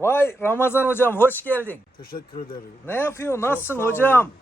Vay Ramazan hocam hoş geldin. Teşekkür ederim. Ne yapıyorsun? Nasılsın Çok sağ hocam? olun.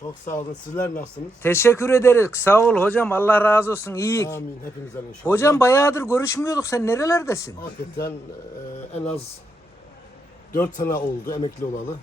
Çok sağ olun. Sizler nasılsınız? Teşekkür ederiz. Sağ ol hocam. Allah razı olsun. İyiyik. Amin. Hepinizden inşallah. Hocam bayağıdır görüşmüyorduk. Sen nerelerdesin? Hakikaten e, en az 4 sene oldu emekli olalı.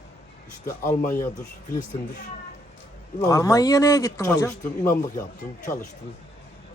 İşte Almanya'dır, Filistin'dir. İmamlık Almanya'ya neye gittin yaptım, hocam? Çalıştım, imamlık yaptım, çalıştım.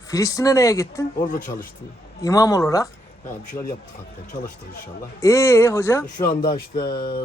Filistin'e neye gittin? Orada çalıştım. İmam olarak. Yani bir şeyler yaptık hakikaten. Çalıştık inşallah. Ee hocam? Şu anda işte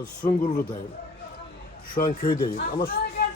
Sungurlu'dayım. Şu an köydeyim ama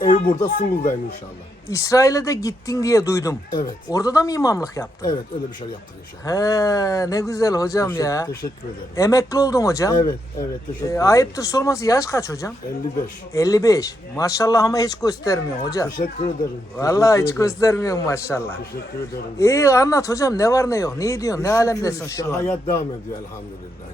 ev burada Sungurlu'dayım inşallah. İsrail'e de gittin diye duydum. Evet. Orada da mı imamlık yaptın? Evet öyle bir şeyler yaptık inşallah. He ne güzel hocam Teşekkür, ya. teşekkür ederim. Emekli oldun hocam. Evet, evet teşekkür Ee, ederim. ayıptır sorması yaş kaç hocam? 55. 55. Maşallah ama hiç göstermiyor hocam. Teşekkür ederim. Vallahi hiç Teşekkür ederim. göstermiyor maşallah. Teşekkür ederim. İyi anlat hocam ne var ne yok. Ne diyorsun? Ne alemdesin işte şu an? hayat devam ediyor elhamdülillah.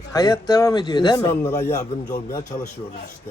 İşte Hayat devam ediyor değil mi? İnsanlara yardımcı olmaya çalışıyoruz işte.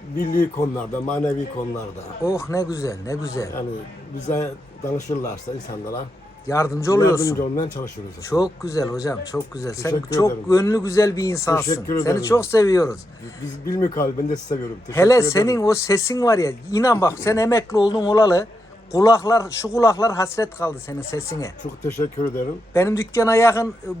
Milli konularda, manevi konularda. Oh ne güzel ne güzel. Yani bize danışırlarsa insanlara Yardımcı oluyorsun. yardımcı olmaya çalışıyoruz. Çok güzel hocam çok güzel. Sen Teşekkür çok ederim. gönlü güzel bir insansın. Teşekkür Seni ederim. çok seviyoruz. Biz bilmi kalbinde seviyorum. Teşekkür Hele ederim. senin o sesin var ya inan bak sen emekli oldun olalı. Kulaklar şu kulaklar hasret kaldı senin sesine. Çok teşekkür ederim. Benim dükkana yakın e,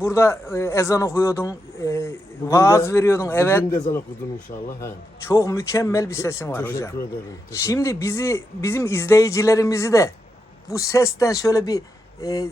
burada e, ezan okuyordun, e, Bugün vaaz de- veriyordun. Evet. Bugün de ezan okudun inşallah. He. Çok mükemmel bir sesin var teşekkür hocam. ederim. Teşekkür Şimdi bizi bizim izleyicilerimizi de bu sesten şöyle bir e,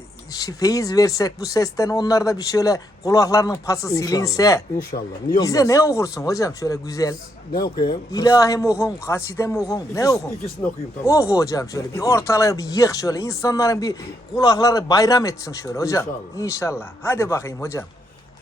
feyiz versek, bu sesten onlar da bir şöyle kulaklarının pası İnşallah, silinse. İnşallah. Niye Bize olmaz? ne okursun hocam şöyle güzel? Ne okuyayım? İlahi mi okun, kaside mi okun, ne İkisi- okun? İkisini okuyayım tamam. Oku hocam şöyle bir ortalığı bir yık şöyle. insanların bir kulakları bayram etsin şöyle hocam. İnşallah. İnşallah. Hadi bakayım hocam.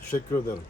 Teşekkür ederim.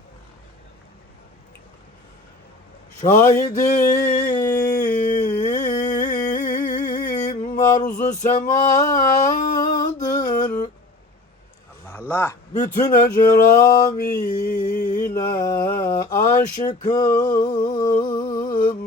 Şahidim arzu semadır Allah. Bütün ecramiyle aşıkım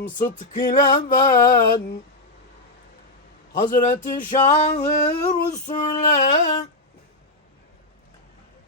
sıdk ile ben Hazreti Şah-ı Rusule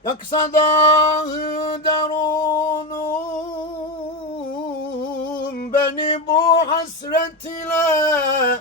Yaksa dağı derunum Beni bu hasret ile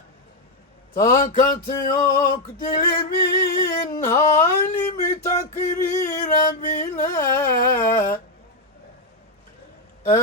Takat yok dilimin halimi takrire bile. Ey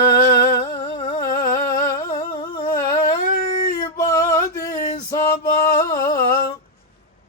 badi sabah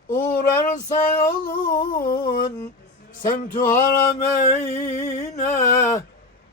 uğrarsa yolun semtü harameyne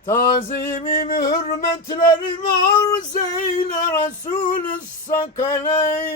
Tazimim hürmetlerim arz eyle Resulü sakaleyle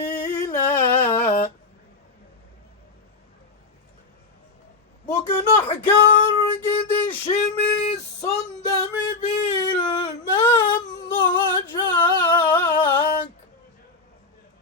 Bu günahkar gidişimiz son demi bilmem ne olacak?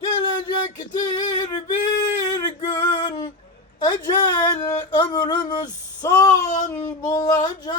Gelecektir bir gün ecel ömrümüz son bulacak.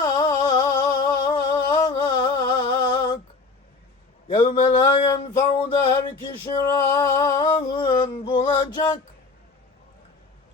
Yevme la yenfa'u da her kişi rahın bulacak.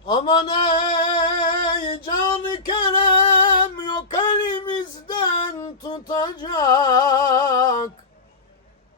Aman ey canı kerem yok elimizden tutacak.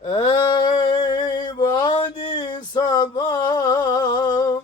Ey vadi sabah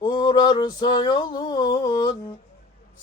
Uğrarsa yolun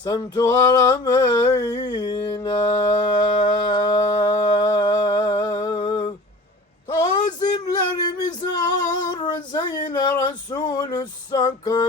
semtü harameyne Tazimlerimiz arz eyle Resulü sakaleyle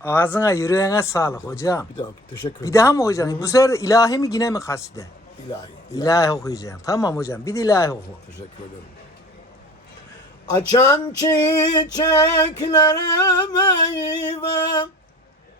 Ağzına yüreğine sağlık hocam. Bir daha teşekkür ederim. Bir daha mı hocam? Bu sefer ilahi mi yine mi kaside? ilahi. İlahi okuyacağım. Tamam hocam. Bir de ilahi oku. Teşekkür ederim. Açan çiçeklere meyve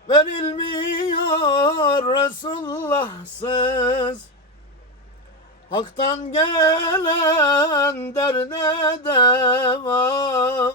verilmiyor Resulullah'sız. Hak'tan gelen derde deva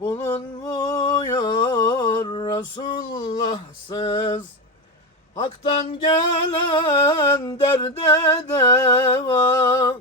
bulunmuyor Resulullah'sız. Hak'tan gelen derde deva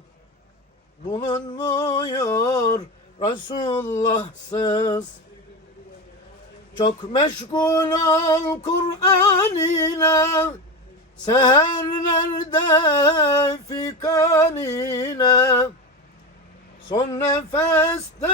bulunmuyor Resulullah'sız. Çok meşgul ol Kur'an ile. Seherlerde fikan ile? Son nefeste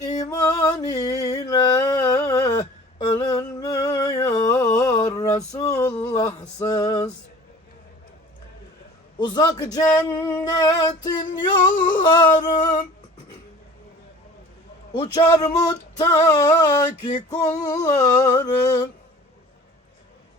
iman ile. Ölünmüyor Resulullah'sız. Uzak cennetin yolları Uçar muttaki kulları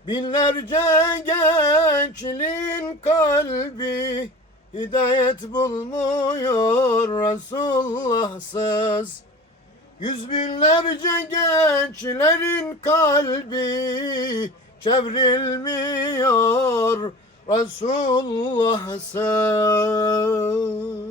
Binlerce gençliğin kalbi Hidayet bulmuyor Resulullah'sız. Yüz binlerce gençlerin kalbi Çevrilmiyor Resulullah'sız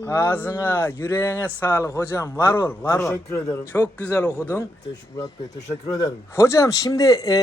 Ağzına, yüreğine sağlık hocam. Var ol, var ol. Teşekkür ederim. Çok güzel okudun. Teşekkür, Murat Bey teşekkür ederim. Hocam şimdi e,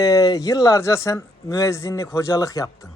yıllarca sen müezzinlik, hocalık yaptın.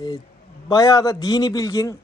E, bayağı da dini bilgin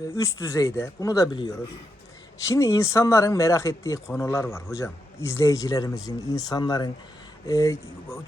e, üst düzeyde. Bunu da biliyoruz. Şimdi insanların merak ettiği konular var hocam. İzleyicilerimizin, insanların e,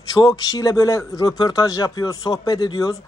çoğu kişiyle böyle röportaj yapıyor, sohbet ediyoruz.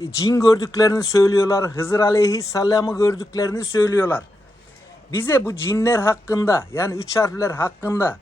E, cin gördüklerini söylüyorlar. Hızır Aleyhisselam'ı gördüklerini söylüyorlar. Bize bu cinler hakkında yani üç harfler hakkında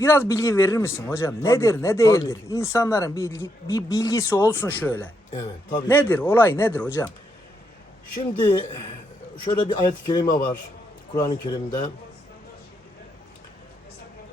Biraz bilgi verir misin hocam? Nedir, ne değildir? tabii ki. İnsanların bilgi, bir bilgisi olsun şöyle. Evet tabii. Nedir, olay nedir hocam? Şimdi şöyle bir ayet-i kerime var Kur'an-ı Kerim'de.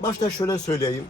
Başta şöyle söyleyeyim.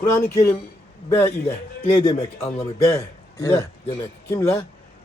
Kur'an-ı Kerim B ile, ile demek anlamı. B ile Evet. demek. Kimle?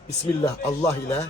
Bismillah, Allah ile.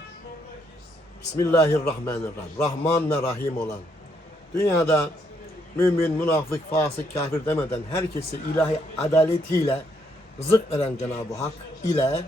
Bismillahirrahmanirrahim. Rahman ve Rahim olan. Dünyada mümin, münafık, fasık, kafir demeden herkese ilahi adaletiyle rızık veren Cenab-ı Hak ile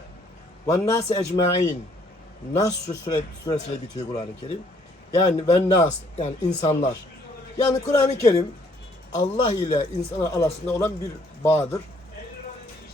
ve nâse ecmaîn Nas süre, suresiyle bitiyor Kur'an-ı Kerim. Yani ve nas yani insanlar. Yani Kur'an-ı Kerim Allah ile insanlar arasında olan bir bağdır.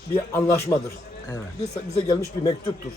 Bir anlaşmadır. Evet. Bize, gelmiş bir mektuptur.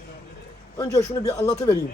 Önce şunu bir anlatıvereyim.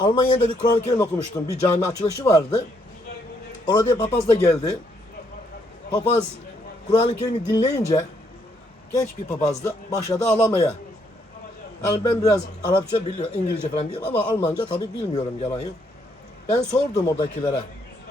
Almanya'da bir Kur'an-ı Kerim okumuştum. Bir cami açılışı vardı. Orada papaz da geldi. Papaz Kur'an-ı Kerim'i dinleyince genç bir papazdı. Başladı ağlamaya. Yani ben biraz Arapça biliyorum, İngilizce falan biliyorum ama Almanca tabii bilmiyorum yalan yok. Ben sordum oradakilere.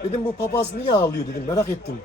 Dedim bu papaz niye ağlıyor dedim merak ettim.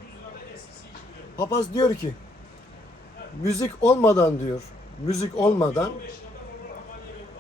Papaz diyor ki müzik olmadan diyor, müzik olmadan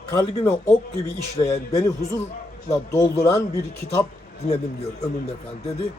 kalbime ok gibi işleyen, beni huzurla dolduran bir kitap dinledim diyor ömrümde falan dedi.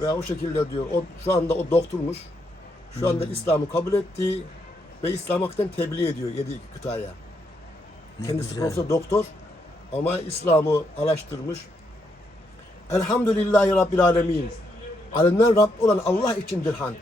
Ve o şekilde diyor, o şu anda o doktormuş. Şu anda İslam'ı kabul etti ve İslam'ı hakikaten tebliğ ediyor yedi kıtaya. Kendisi güzel. profesör doktor ama İslam'ı araştırmış. Elhamdülillahi Rabbil Alemin. Alemler Rab olan Allah içindir hamd.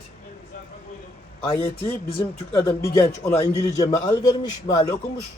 Ayeti bizim Türklerden bir genç ona İngilizce meal vermiş, meal okumuş.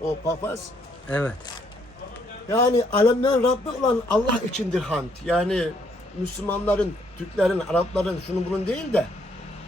O papaz. Evet. Yani alemler Rabbi olan Allah içindir hamd. Yani Müslümanların, Türklerin, Arapların şunun bunun değil de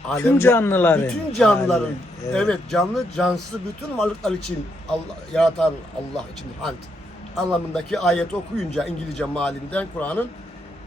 alemler- canlıların. bütün canlıların Alem, evet. evet. canlı cansız bütün varlıklar için Allah yaratan Allah için hamd anlamındaki ayeti okuyunca İngilizce mealinden Kur'an'ın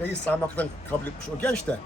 ve İslam hakkından kabul etmiş o genç de.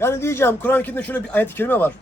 Yani diyeceğim Kur'an-ı Kerim'de şöyle bir ayet-i kerime var.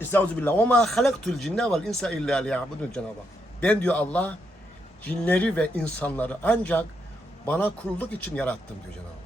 Estağfirullah. Ve ma halaktul cinne vel insa illa liya'budun Cenab-ı. Ben diyor Allah cinleri ve insanları ancak bana kulluk için yarattım diyor Cenab-ı Hak.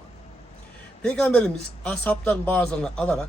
Peygamberimiz ashabtan bazılarını alarak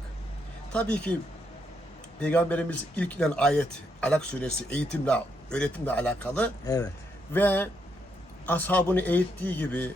tabii ki Peygamberimiz ilk inen ayet Alak suresi eğitimle, öğretimle alakalı Evet. ve ashabını eğittiği gibi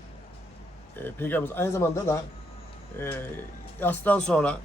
e, Peygamberimiz aynı zamanda da e, yastan sonra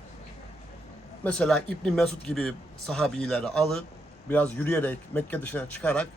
mesela İbn Mesud gibi sahabileri alıp biraz yürüyerek Mekke dışına çıkarak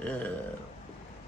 e,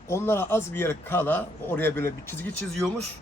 onlara az bir yere kala oraya böyle bir çizgi çiziyormuş.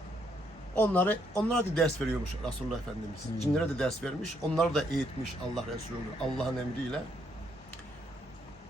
Onlara onlara da ders veriyormuş Resulullah Efendimiz. Cinlere de ders vermiş. Onları da eğitmiş Allah Resulü Allah'ın emriyle.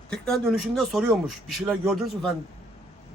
Tekrar dönüşünde soruyormuş. Bir şeyler gördünüz mü ben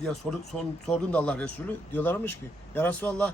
diye soru, sor, sorduğunda Allah Resulü diyorlarmış ki Ya Resulallah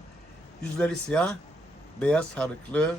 yüzleri siyah, beyaz sarıklı,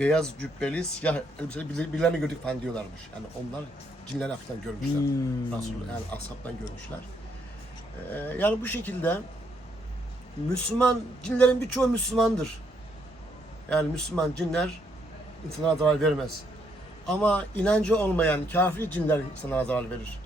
beyaz cübbeli, siyah elbiseli birileri- birilerini gördük falan diyorlarmış. Yani onlar cinler hakikaten görmüşler. Hmm. Resulullah yani ashabtan görmüşler. Ee, yani bu şekilde Müslüman, cinlerin birçoğu Müslümandır. Yani Müslüman cinler insana zarar vermez. Ama inancı olmayan kafir cinler insana zarar verir.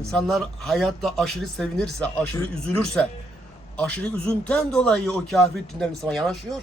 İnsanlar hayatta aşırı sevinirse, aşırı üzülürse, aşırı üzüntüden dolayı o kafir dinler insana yanaşıyor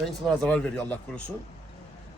ve insanlara zarar veriyor Allah korusun.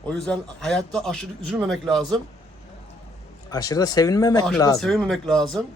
O yüzden hayatta aşırı üzülmemek lazım. Aşırı da sevinmemek aşırı lazım. sevinmemek lazım.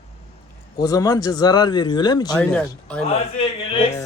o zaman c- zarar veriyor öyle mi cinler? Aynen, aynen.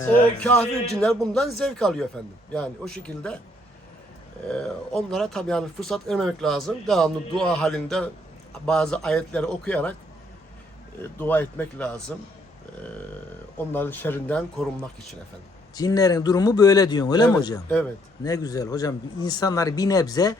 O kafir cinler bundan zevk alıyor efendim. Yani o şekilde e, onlara tabii yani fırsat vermemek lazım. Devamlı dua halinde bazı ayetleri okuyarak e, dua etmek lazım. E, onların şerrinden korunmak için efendim. Cinlerin durumu böyle diyorsun öyle mi Evet, hocam? Evet. Ne güzel hocam. İnsanları bir nebze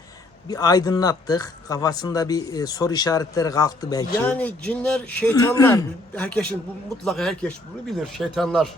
bir aydınlattık. Kafasında bir e, soru işaretleri kalktı belki. Yani cinler şeytanlar. Herkesin mutlaka herkes bunu bilir. Şeytanlar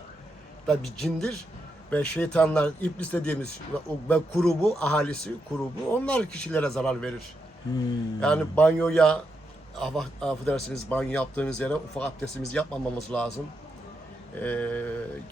da bir cindir ve şeytanlar iblis dediğimiz ve grubu ahalisi grubu onlar kişilere zarar verir. Yani banyoya aff- affedersiniz banyo yaptığımız yere ufak abdestimizi yapmamamız lazım. Ee,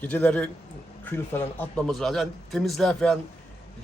geceleri kül falan atmamız lazım. Yani temizliğe falan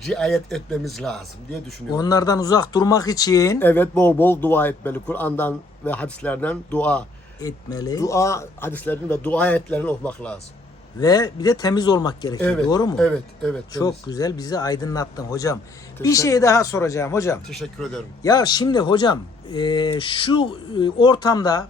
riayet etmemiz lazım diye düşünüyorum. Onlardan uzak durmak için Evet bol bol dua etmeli. Kur'an'dan ve hadislerden dua. etmeli Dua hadislerini ve dua ayetlerini okumak lazım. ve bir de temiz olmak gerekiyor. Evet. Doğru mu? Evet, evet. Çok temiz. güzel bizi aydınlattın hocam. Bir Teşekkür- şey daha soracağım hocam. Teşekkür ederim. Ya şimdi hocam e, şu e, ortamda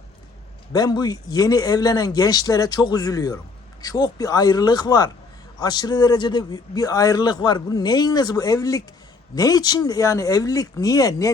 ben bu yeni evlenen gençlere çok üzülüyorum. Çok bir ayrılık var. Aşırı derecede bir- ayrılık var. Bu neyin nesi bu evlilik? Ne için yani evlilik niye? Ne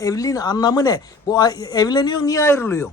evliliğin anlamı ne? Bu evleniyor niye ayrılıyor?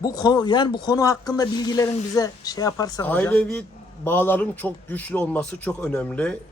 Bu konu yani bu konu hakkında bilgilerin bize şey yaparsan hocam. Ailevi bağların çok güçlü olması çok önemli.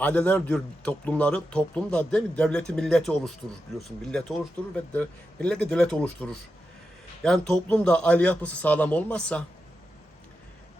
Aileler diyor toplumları, toplum da değil mi devleti milleti oluşturur biliyorsun. Milleti oluşturur ve de, millet de devlet oluşturur. Yani toplumda aile yapısı sağlam olmazsa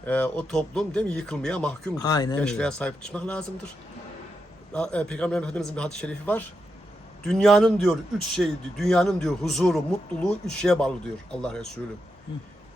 e, o toplum değil mi yıkılmaya mahkumdur. Aynen Gençliğe öyle. sahip çıkmak lazımdır. E, Peygamber Efendimizin bir hadis-i şerifi var. Dünyanın diyor üç şey, dünyanın diyor huzuru, mutluluğu üç şeye bağlı diyor Allah Resulü.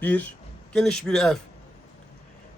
Bir, geniş bir ev.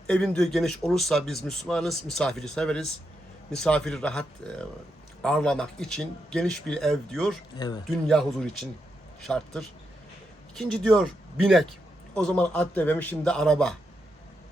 Evin diyor geniş olursa biz Müslümanız, misafiri severiz. Misafiri rahat e, ağırlamak için geniş bir ev diyor. Evet. Dünya huzur için şarttır. İkinci diyor binek. O zaman at dememiş şimdi araba.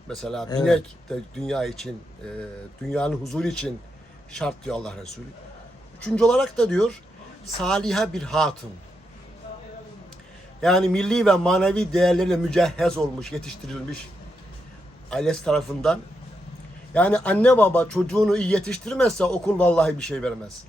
Mesela Evet. binek de dünya için, e, dünyanın huzuru için şart diyor Allah Resulü. Üçüncü olarak da diyor saliha bir hatun. Yani milli ve manevi değerlerle mücehhez olmuş, yetiştirilmiş ailesi tarafından. Yani anne baba çocuğunu iyi yetiştirmezse okul vallahi bir şey vermez.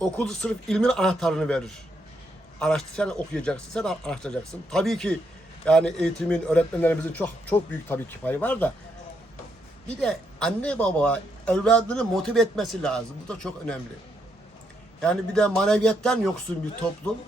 Okul sırf ilmin anahtarını verir. Araştır, okuyacaksın, sen araştıracaksın. Tabii ki yani eğitimin, öğretmenlerimizin çok çok büyük tabii ki payı var da bir de anne baba evladını motive etmesi lazım. Bu da çok önemli. Yani bir de maneviyattan yoksun bir toplum.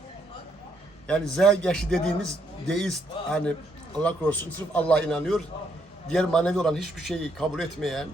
Yani Z yaşı dediğimiz deist hani Allah korusun sırf Allah'a inanıyor. Diğer manevi olan hiçbir şeyi kabul etmeyen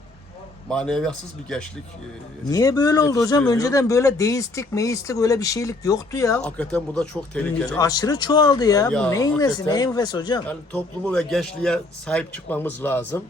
maneviyatsız bir gençlik. e, Niye böyle oldu hocam? Önceden böyle deistlik, meistlik öyle bir şeylik yoktu ya. Hakikaten bu da çok tehlikeli. Aşırı çoğaldı ya. Ya, Bu neyin nesi? hakikaten. Neyin fes hocam? Yani toplumu ve gençliğe sahip çıkmamız lazım.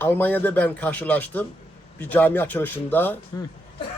Almanya'da ben karşılaştım. Bir cami açılışında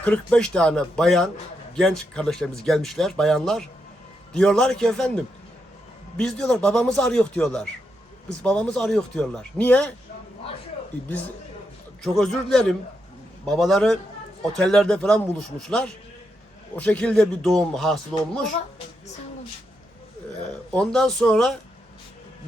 45 tane bayan, genç kardeşlerimiz gelmişler, bayanlar. Diyorlar ki efendim, biz diyorlar babamızı arıyor diyorlar. Biz babamızı arıyor diyorlar. Niye? E, biz çok özür dilerim. Babaları otellerde falan buluşmuşlar. O şekilde bir doğum hasıl olmuş. Baba sen konuş. Ondan sonra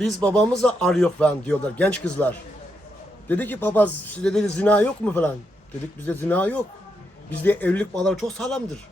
biz babamızı arıyor falan diyorlar genç kızlar. Dedi ki papaz sizde dedi zina yok mu falan. Dedik bizde zina yok. Bizde evlilik bağları çok sağlamdır.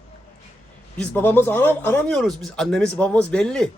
Biz babamızı aram aramıyoruz. Biz annemiz babamız belli.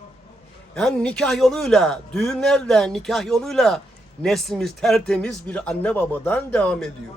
Yani nikah yoluyla, düğünlerle, nikah yoluyla neslimiz tertemiz bir anne babadan devam ediyor.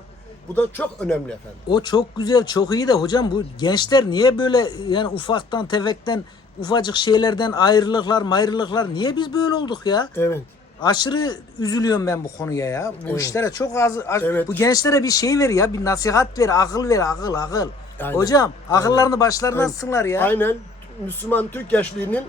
Bu da çok önemli efendim. O çok güzel, çok iyi de hocam bu gençler niye böyle yani ufaktan tefekten ufacık şeylerden ayrılıklar, mayrılıklar niye biz böyle olduk ya? Evet. Aşırı üzülüyorum ben bu konuya ya. Bu Evet. işlere çok az, az- Evet. bu gençlere bir şey ver ya, bir nasihat ver, akıl ver, akıl, akıl. Aynen. Hocam akıllarını Aynen. başlarına Aynen. atsınlar ya. Aynen Müslüman Türk gençliğinin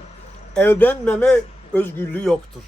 evlenmeme özgürlüğü yoktur.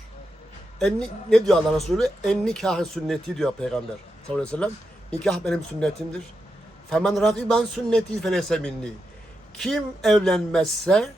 En, ne diyor Allah Resulü? En nikahın sünneti diyor Peygamber sallallahu aleyhi ve sellem. Nikah benim sünnetimdir. Femen rakiban sünneti felese minni. Kim evlenmezse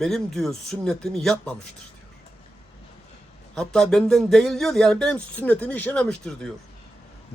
benim diyor sünnetimi yapmamıştır diyor. Hatta benden değil diyor. Yani benim sünnetimi işlememiştir diyor.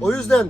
O yüzden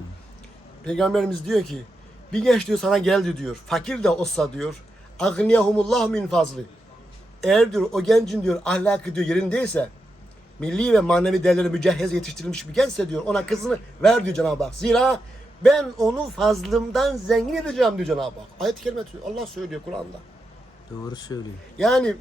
Peygamberimiz diyor ki bir genç diyor sana geldi diyor. Fakir de olsa diyor. Agniyahumullah min fazli. Eğer diyor o gencin diyor ahlakı diyor yerindeyse milli ve manevi değerleri mücehhez yetiştirilmiş bir gençse diyor ona kızını ver diyor Cenab-ı Hak. Zira ben onu fazlımdan zengin edeceğim diyor Cenab-ı Hak. Ayet-i kerime Allah söylüyor Kur'an'da. Doğru söylüyor. Yani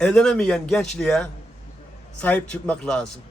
evlenemeyen gençliğe sahip çıkmak lazım.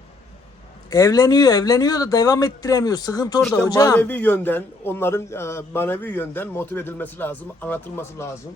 Evleniyor, evleniyor da devam ettiremiyor. Sıkıntı orada işte hocam. manevi yönden, onların e, manevi yönden motive edilmesi lazım, anlatılması lazım.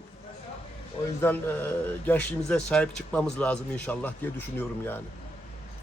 O yüzden e, gençliğimize sahip çıkmamız lazım inşallah diye düşünüyorum yani.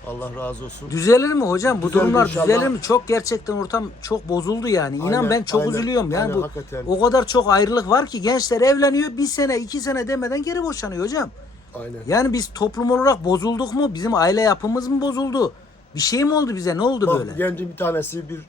Allah razı olsun. Düzelir mi hocam? Bu Düzelir durumlar inşallah. düzelir mi? Çok gerçekten ortam çok bozuldu yani. İnan Aynen, ben çok aynen, üzülüyorum. Yani aynen, bu hakikaten. o kadar çok ayrılık var ki gençler evleniyor bir sene iki sene demeden geri boşanıyor hocam. Aynen. Yani biz toplum olarak bozulduk mu? Bizim aile yapımız mı bozuldu? Bir şey mi oldu bize? Ne oldu Bak, böyle? gencin bir tanesi bir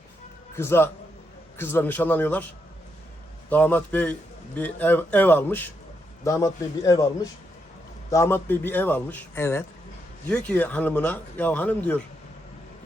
kıza kızla nişanlanıyorlar. Damat bey bir ev ev almış. Damat bey bir ev almış. Damat bey bir ev almış. Evet. Diyor ki hanımına, ya hanım diyor,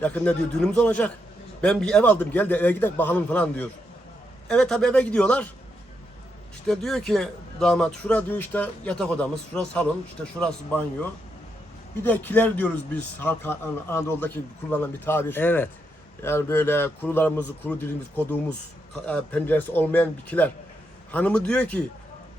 yakında diyor düğünümüz olacak. Ben bir ev aldım, gel de eve gidelim bakalım falan diyor. Evet tabi eve gidiyorlar. İşte diyor ki damat, şura diyor işte yatak odamız, şurası salon, işte şurası banyo. Bir de kiler diyoruz biz halk An- Anadolu'daki kullanılan bir tabir. Evet. Yani böyle kurularımızı, kuru dilimiz, koduğumuz e, penceresi olmayan bir kiler. Hanımı diyor ki,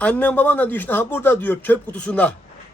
annem baban da diyor işte ha burada diyor çöp kutusunda.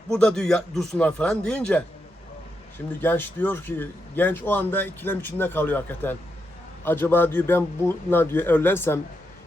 Burada diyor dursunlar falan deyince. Şimdi genç diyor ki, genç o anda ikilem içinde kalıyor hakikaten. Acaba diyor ben buna diyor evlensem,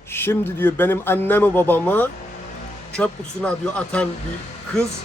şimdi diyor benim annemi babamı çöp kutusuna diyor atan bir kız,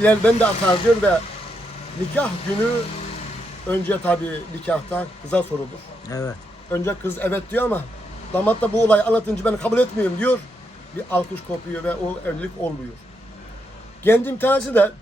iler ben de atar diyor ve nikah günü önce tabii nikahta kıza sorulur. Evet. Önce kız evet diyor ama damat da bu olayı anlatınca ben kabul etmiyorum diyor. Bir alkış kopuyor ve o evlilik olmuyor. Bir tanesi de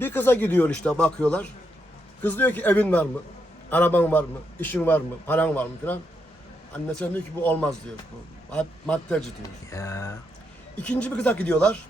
bir kıza gidiyor işte bakıyorlar. Kız diyor ki evin var mı? Araban var mı? İşin var mı? Paran var mı falan. Annesi diyor ki bu olmaz diyor. Bu mad- maddeci diyor. Ya. İkinci bir kıza gidiyorlar.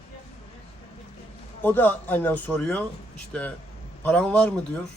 O da aynen soruyor. İşte paran var mı diyor.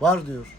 Var diyor.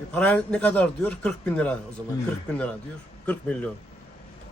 E, para ne kadar diyor? 40 bin lira o zaman. 40 bin lira diyor. 40 milyon.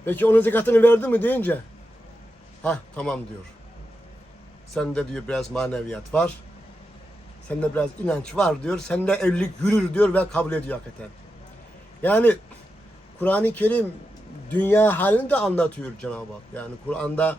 Peki onun zekatını verdi mi deyince ha tamam diyor. Sende diyor biraz maneviyat var. Sende biraz inanç var diyor. Sende evlilik yürür diyor ve kabul ediyor hakikaten. Yani Kur'an-ı Kerim dünya halini de anlatıyor Cenab-ı Hak. Yani Kur'an'da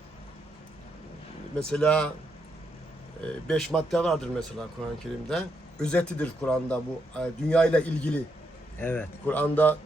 mesela e, beş madde vardır mesela Kur'an-ı Kerim'de. Özetidir Kur'an'da bu e, dünya ile ilgili. Evet. Kur'an'da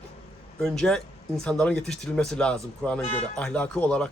önce insanların yetiştirilmesi lazım Kur'an'a göre. Ahlakı olarak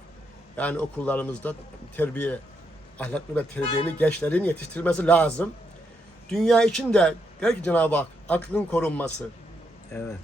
yani okullarımızda terbiye, ahlaklı ve terbiyeli gençlerin yetiştirilmesi lazım. Dünya için de der ki Cenab-ı Hak aklın korunması, Evet.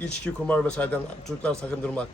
içki, kumar vesaireden çocukları sakındırmak.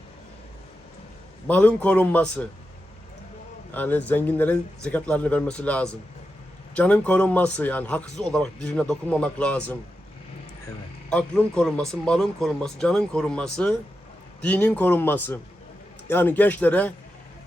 Malın korunması. Yani zenginlerin zekatlarını vermesi lazım. Canın korunması yani haksız olarak birine dokunmamak lazım. Evet. Aklın korunması, malın korunması, canın korunması, dinin korunması. Yani gençlere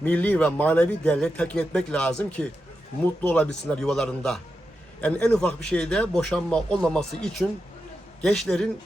milli ve manevi değerleri telkin etmek lazım ki mutlu olabilsinler yuvalarında. Yani en ufak bir şeyde boşanma olmaması için gençlerin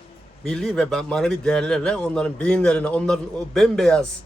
milli ve manevi değerlerle onların beyinlerine, onların o bembeyaz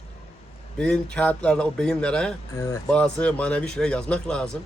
beyin kağıtlarına, o beyinlere Evet. bazı manevi şeyler yazmak lazım.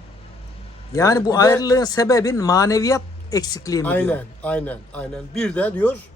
Yani bu Bir de- ayrılığın sebebin maneviyat eksikliği mi diyor? Aynen, aynen, aynen. Bir de diyor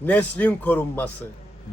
neslin korunması. Hmm.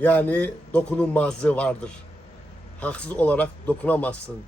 Yani dokunulmazlığı vardır. Haksız olarak dokunamazsın.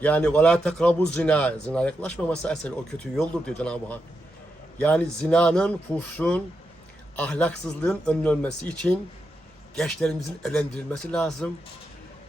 Yani vela takrabu zina. Zina yaklaşmaması esel o kötü yoldur diyor Cenab-ı Hak. Yani zinanın, fuhşun, ahlaksızlığın önlenmesi için gençlerimizin elendirilmesi lazım.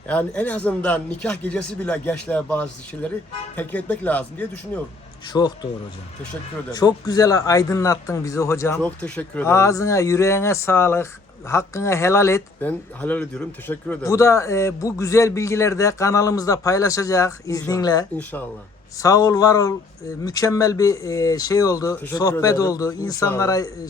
Yani en azından nikah gecesi bile gençlere bazı şeyleri telkin etmek lazım diye düşünüyorum. Çok doğru hocam. Teşekkür ederim. Çok güzel aydınlattın bizi hocam. Çok teşekkür ederim. Ağzına, yüreğine sağlık. Hakkını helal et. Ben helal ediyorum. Teşekkür ederim. Bu da e, bu güzel bilgileri de kanalımızda paylaşacak izninle. İnşallah. Sağ ol, var ol. E, mükemmel bir e, şey oldu. Teşekkür sohbet ederim. oldu. İnşallah. İnsanlara e,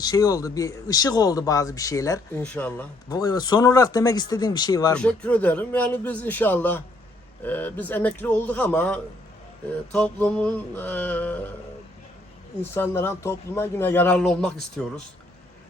şey oldu. Bir ışık oldu bazı bir şeyler. İnşallah. Bu, e, son olarak demek istediğin bir şey var mı? Teşekkür ederim. Yani biz inşallah e, biz emekli olduk ama e, toplumun e, insanlara topluma yine yararlı olmak istiyoruz.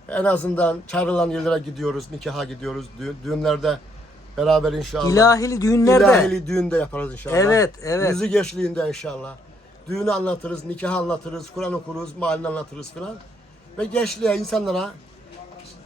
En azından çağrılan yerlere gidiyoruz, nikaha gidiyoruz, düğün, düğünlerde beraber inşallah. İlahili düğünlerde. İlahili düğünde yaparız inşallah. Evet, evet. Yüzü geçliğinde inşallah. Düğünü anlatırız, nikahı anlatırız, Kur'an okuruz, mahallen anlatırız filan. Ve gençliğe, insanlara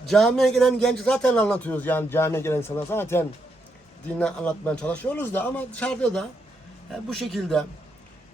camiye gelen genç zaten anlatıyoruz yani camiye gelen insanlara zaten dinle anlatmaya çalışıyoruz da ama dışarıda da e, bu şekilde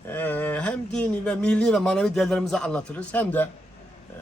e, hem dini ve milli ve manevi değerlerimizi anlatırız hem de e,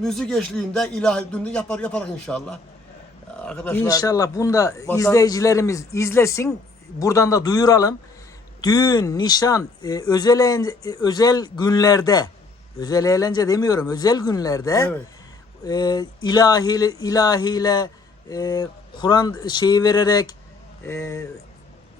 müzik eşliğinde ilahi düğünde yapar yaparak inşallah. Arkadaşlar İnşallah bunu da Vatan- izleyicilerimiz izlesin. Buradan da duyuralım. Düğün, nişan, e, özel e, özel günlerde, özel eğlence demiyorum, özel günlerde Evet. e, ilahiyle ilahiyle e, Kur'an şeyi vererek e,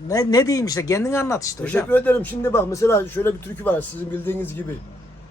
ne, ne diyeyim işte kendin anlat işte hocam. Teşekkür ederim. Şimdi bak mesela şöyle bir türkü var sizin bildiğiniz gibi.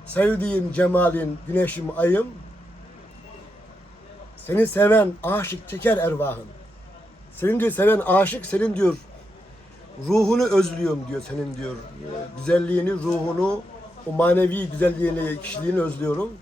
Sevdiğim cemalin, güneşim, ayım. Seni seven aşık çeker ervahın. Senin diyor seven aşık senin diyor ruhunu özlüyorum diyor senin diyor. Güzelliğini, ruhunu, o manevi güzelliğini, kişiliğini özlüyorum.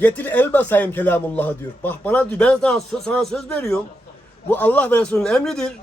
Getir el basayım kelamullah'a diyor. Bak bana diyor ben sana, sana söz veriyorum. Bu Allah ve Resulünün emridir.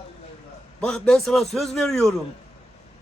Bak ben sana söz veriyorum.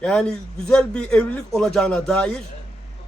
Yani güzel bir evlilik olacağına dair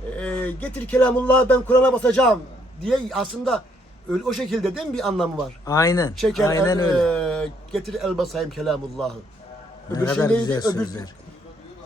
e, getir kelamullah'ı ben Kur'an'a basacağım diye aslında öyle, o şekilde değil mi bir anlamı var? Aynen. Çeker aynen el, öyle. e, getir el basayım kelamullah'ı. Ne Öbür şey kadar neydi? güzel Öbür, sözler.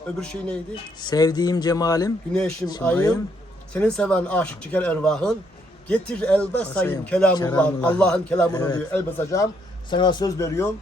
öbür şey neydi? Sevdiğim cemalim. Güneşim, ayım, ayım. senin seven aşık çeker ervahın. Getir el basayım Basayım, kelamullah'ın. kelamullah. Allah'ın kelamını Evet. diyor. El basacağım. Sana söz veriyorum.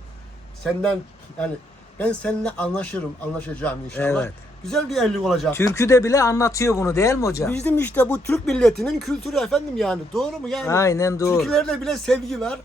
Senden yani ben seninle anlaşırım, anlaşacağım inşallah. Evet. Güzel bir evlilik olacak. Türküde bile anlatıyor bunu değil mi hocam? Bizim işte bu Türk milletinin kültürü efendim yani. Doğru mu yani? Aynen doğru. Türkülerde bile sevgi var.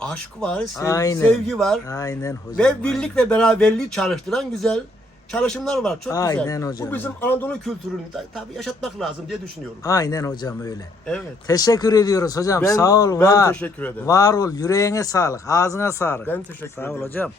Aşk var, sev- Aynen. sevgi var. Aynen hocam. Ve birlik ve beraberliği çalıştıran güzel çalışmalar var. Çok Aynen güzel. hocam, Bu bizim Anadolu kültürünü tabii yaşatmak lazım diye düşünüyorum. Aynen hocam öyle. Evet. Teşekkür ediyoruz hocam. Ben- Sağ ol, ben var. teşekkür ederim. Var ol, yüreğine sağlık, ağzına sağlık. Ben teşekkür Sağ ol ederim. hocam.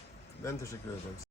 Ben teşekkür ederim.